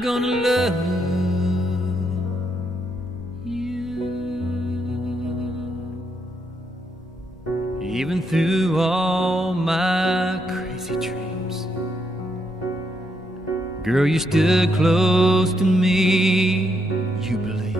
gonna love you. Even through all my crazy dreams, girl, you stood close to me. You believed.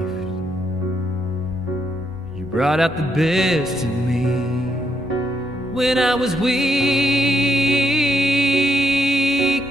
You brought out the best in me when I was weak,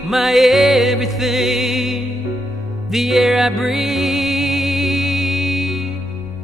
my everything, the air I breathe.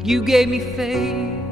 You gave me faith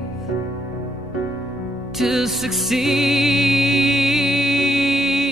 to succeed.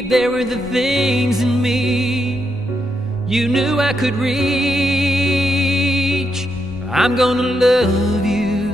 There were the things in me you knew I could reach. I'm gonna love you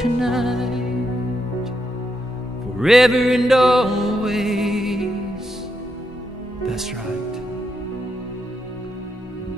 tonight, forever and always. That's right.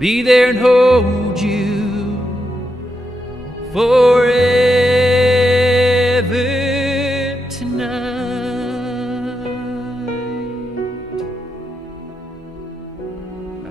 Be there and hold you forever tonight.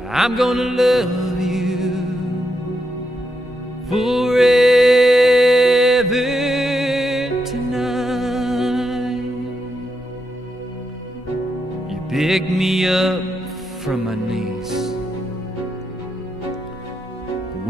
I'm gonna love you forever tonight. You picked me up from my knees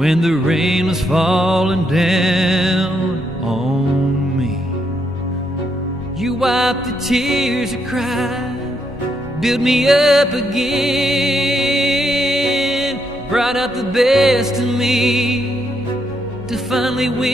when the rain was falling down on me. You wiped the tears I cried, built me up again, brought out the best in me to finally win.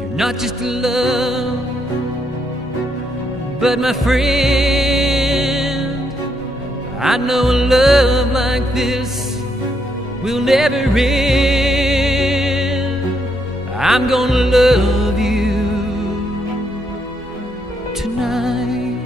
You're not just a love, but my friend. I know a love like this will never end. I'm gonna love you tonight,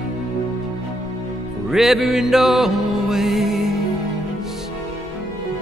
forever and always.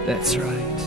That's right.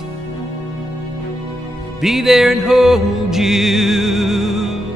Be there and hold you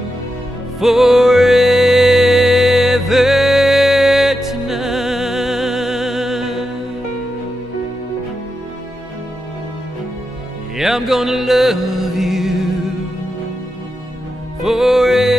forever Yeah, I'm gonna love you forever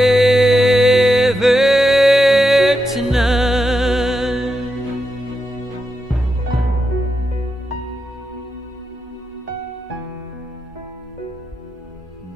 tonight.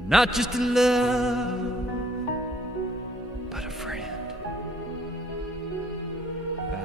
Not just a love, but a friend.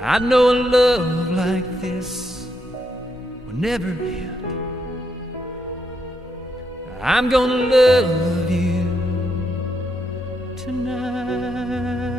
I know a love like this will never end. I'm gonna love you tonight.